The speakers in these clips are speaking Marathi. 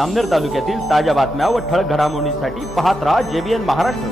अमनेर तालुक्यातील ताज्या बातम्या व ठळक घडामोडींसाठी पाहत राहा जेबीएन महाराष्ट्र.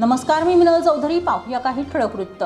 नमस्कार मी मिनल चौधरी. पाहूया काही ठळक वृत्त.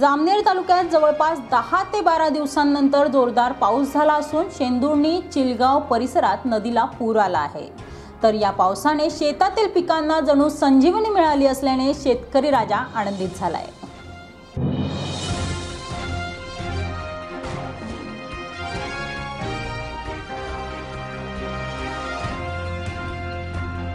जामनेर तालुक्यात जवळपास दहा ते बारा दिवसांनंतर जोरदार पाऊस झाला असून शेंदुर्णी चिलगाव परिसरात नदीला पूर आला आहे. तर या पावसाने शेतातील पिकांना जणू संजीवनी मिळाली असल्याने शेतकरी राजा आनंदित झाला आहे